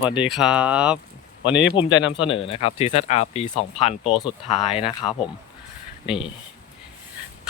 สวัสดีครับ วันนี้ภูมิใจนำเสนอนะครับ TZR ปี 2000 ตัวสุดท้ายนะครับผม นี่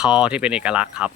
ท่อที่เป็นเอกลักษณ์ครับ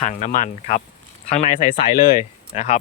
ถังน้ำมันครับข้างในใสๆเลยนะครับ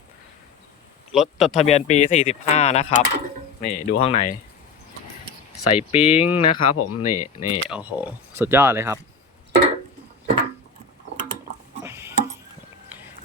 รถจดทะเบียนปี 45 นะครับ นี่ดูข้างใน ใส่ปิ้งนะครับผม นี่นี่โอ้โห สุดยอดเลยครับ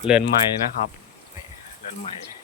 เรือนไม้นะครับ เรือนไม้อ่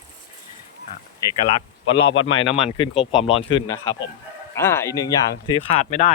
เอกลักษณ์วัดรอบวัดใหม่น้ำมันขึ้นครบความร้อนขึ้นนะครับผมอ่าอีกหนึ่งอย่างที่ขาดไม่ได้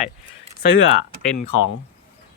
เสื้อเป็นของ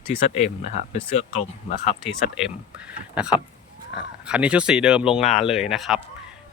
TZM นะครับเป็นเสื้อกลมนะครับ TZM นะครับคันนี้ชุดสีเดิมโรงงานเลยนะครับ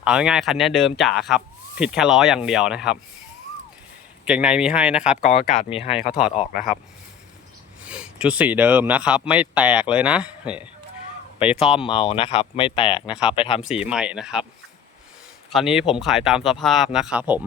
เอาง่ายๆคันนี้เดิมจ๋าครับ ผิดแค่ล้ออย่างเดียวนะครับ เก่งในมีให้นะครับกองอากาศมีให้เขาถอดออกนะครับ ชุดสีเดิมนะครับ ไม่แตกเลยนะนี่ไปซ่อมเอานะครับ ไม่แตกนะครับ ไปทำสีใหม่นะครับ คราวนี้ผมขายตามสภาพนะครับผม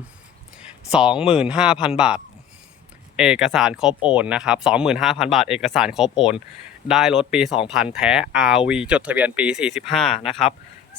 25,000บาท เอกสารครบโอนนะครับ25,000บาท เอกสารครบโอน ได้รถปี2000แท้ RV จดทะเบียนปี45นะครับ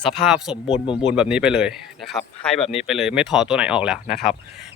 สภาพสมบูรณ์สมบูรณ์แบบนี้ไปเลยนะครับ ให้แบบนี้ไปเลยไม่ถอดตัวไหนออกแล้วนะครับ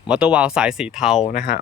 มอเตอร์วาลสายสีเทานะฮะ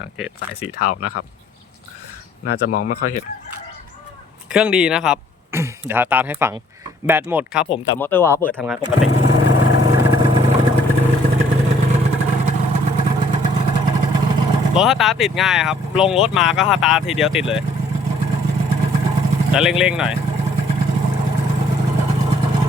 สังเกตสายสีเทานะครับ น่าจะมองไม่ค่อยเห็น เครื่องดีนะครับ เดี๋ยวสตาร์ทให้ฟัง แบตหมดครับผมแต่มอเตอร์วาล์วเปิดทำงานปกติรถสตาร์ทติดง่ายครับ ลงรถมาก็สตาร์ททีเดียวติดเลย แต่เร่งๆหน่อย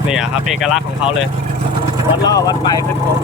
นี่ครับ เอกลักษณ์ของเขาเลย วัดล่อวัดไปขึ้นครบ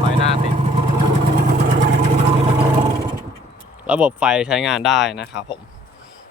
ถอยหน้าติด ระบบไฟใช้งานได้นะครับผม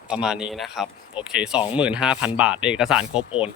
ประมาณนี้นะครับโอเค 25,000 บาท เอกสารครบโอน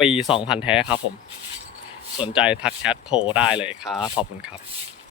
ปี 2,000 แท้ครับผม สนใจทักแชทโทรได้เลยครับ ขอบคุณครับ